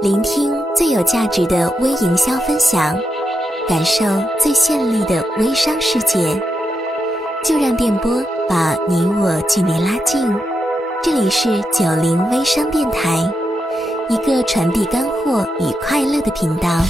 聆听最有价值的微营销分享，感受最绚丽的微商世界。就让电波把你我距离拉近。这里是九零微商电台，一个传递干货与快乐的频道。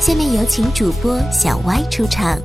下面有请主播小歪出场。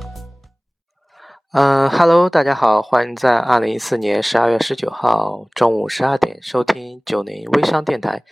嗯哈喽，大家好，欢迎在二零一四年十二月十九号中午十二点收听九零微商电台。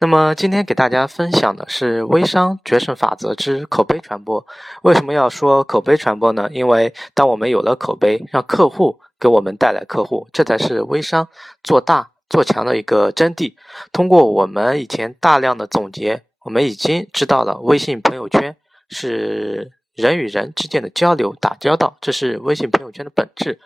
那么今天给大家分享的是微商决胜法则之口碑传播。为什么要说口碑传播呢？因为当我们有了口碑，让客户给我们带来客户，这才是微商做大做强的一个真谛。通过我们以前大量的总结，我们已经知道了微信朋友圈是。人与人之间的交流、打交道，这是微信朋友圈的本质。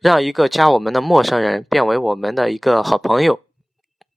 让一个加我们的陌生人变为我们的一个好朋友，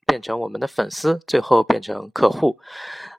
变成我们的粉丝，最后变成客户。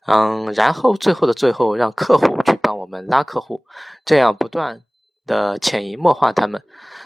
嗯，然后最后的最后，让客户去帮我们拉客户，这样不断的潜移默化他们。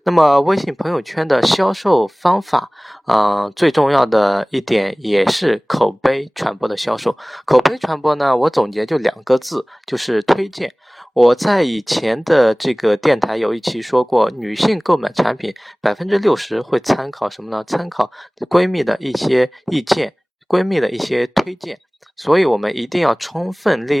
那么，微信朋友圈的销售方法，嗯，最重要的一点也是口碑传播的销售。口碑传播呢，我总结就两个字，就是推荐。我在以前的这个电台有一期说过，女性购买产品百分之六十会参考什么呢？参考闺蜜的一些意见，闺蜜的一些推荐。所以，我们一定要充分利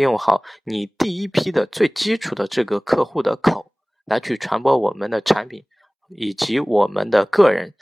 用好你第一批的最基础的这个客户的口，来去传播我们的产品以及我们的个人。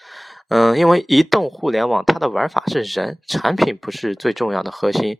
嗯，因为移动互联网它的玩法是人，产品不是最重要的核心。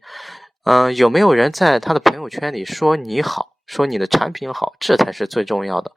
嗯，有没有人在他的朋友圈里说你好？说你的产品好，这才是最重要的。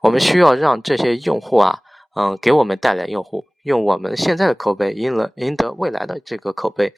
我们需要让这些用户啊，嗯，给我们带来用户，用我们现在的口碑赢了赢得未来的这个口碑。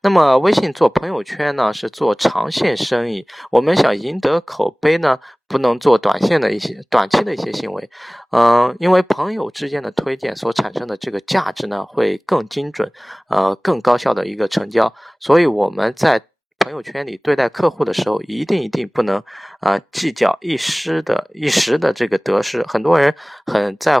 那么，微信做朋友圈呢，是做长线生意。我们想赢得口碑呢，不能做短线的一些短期的一些行为。嗯，因为朋友之间的推荐所产生的这个价值呢，会更精准，呃，更高效的一个成交。所以我们在。朋友圈里对待客户的时候，一定一定不能啊计较一时的一时的这个得失。很多人很在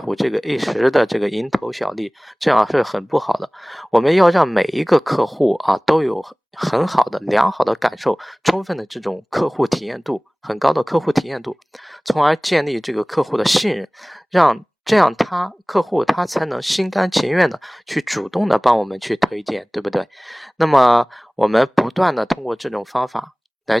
乎这个一时的这个蝇头小利，这样是很不好的。我们要让每一个客户啊都有很好的良好的感受，充分的这种客户体验度，很高的客户体验度，从而建立这个客户的信任，让。这样，他客户他才能心甘情愿的去主动的帮我们去推荐，对不对？那么，我们不断的通过这种方法来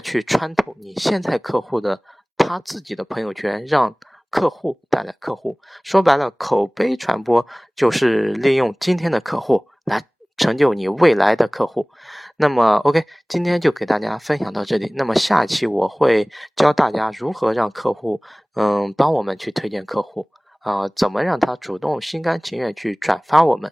去穿透你现在客户的他自己的朋友圈，让客户带来客户。说白了，口碑传播就是利用今天的客户来成就你未来的客户。那么，OK，今天就给大家分享到这里。那么下期我会教大家如何让客户，嗯，帮我们去推荐客户。啊，怎么让他主动、心甘情愿去转发我们？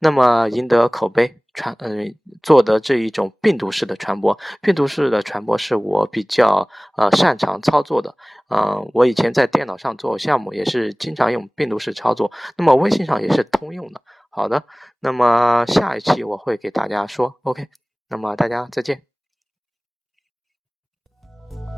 那么赢得口碑传，嗯，做的这一种病毒式的传播，病毒式的传播是我比较呃擅长操作的。嗯，我以前在电脑上做项目也是经常用病毒式操作，那么微信上也是通用的。好的，那么下一期我会给大家说，OK，那么大家再见。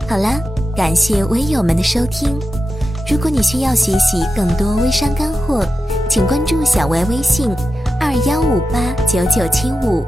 好了，感谢微友们的收听。如果你需要学习更多微商干货，请关注小歪微信二幺五八九九七五，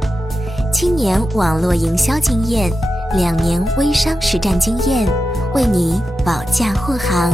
七年网络营销经验，两年微商实战经验，为你保驾护航。